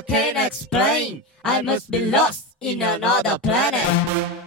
I can't explain. I must be lost in another planet.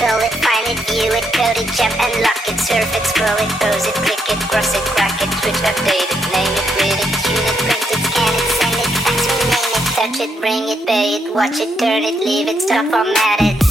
go it, find it, view it, code it, jump and lock it, surf it, scroll it, pose it, click it, cross it, crack it, switch, update it, name it, read it, tune it, print it, scan it, send it, fax, rename it, touch it, bring it, pay it, watch it, turn it, leave it, stop, format it.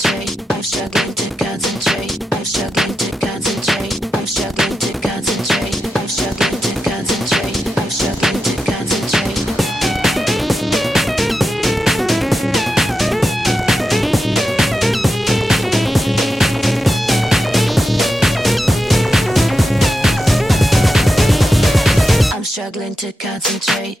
struggling to concentrate.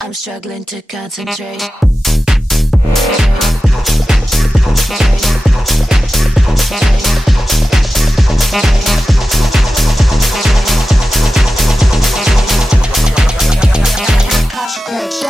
I'm struggling to concentrate. Concentrate.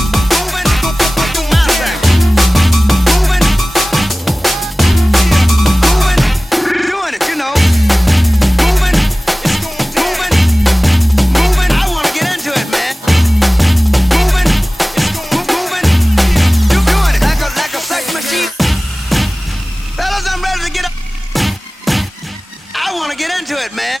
into it, man.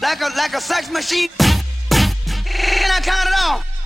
Like a like a sex machine. And I count it off.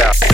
Out,